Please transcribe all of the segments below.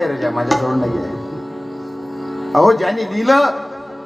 माझ्याजवळ नाही आहे अहो ज्यांनी लिहिलं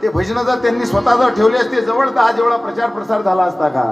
ते भजन जर त्यांनी स्वतः ठेवले असते. जवळ तर आज एवढा प्रचार प्रसार झाला असता का?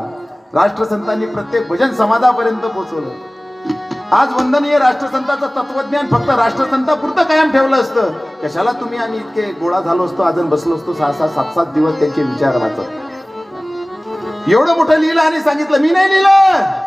राष्ट्रसंतांनी प्रत्येक भजन समाजापर्यंत पोहोचवलं. आज वंदनीय राष्ट्रसंताचं तत्वज्ञान फक्त राष्ट्रसंतापुरतं कायम ठेवलं असतं. कशाला तुम्ही आम्ही इतके गोळा झालो असतो अजून बसलो असतो सहा सहा सात सात दिवस त्यांचे विचार वाचत. एवढं मोठं लिहिलं आणि सांगितलं मी नाही लिहिलं.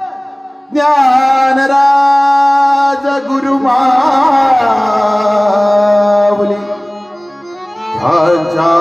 ह्यांच्या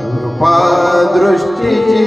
कृपा दृष्टीची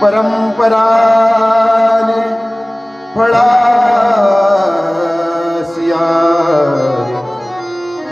परंपरा परंपराने फळासिया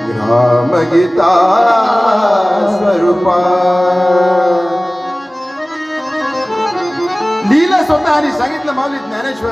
ग्रामगीता स्वरूपा. लिहिलं स्वतः आणि सांगितलं माऊली ज्ञानेश्वर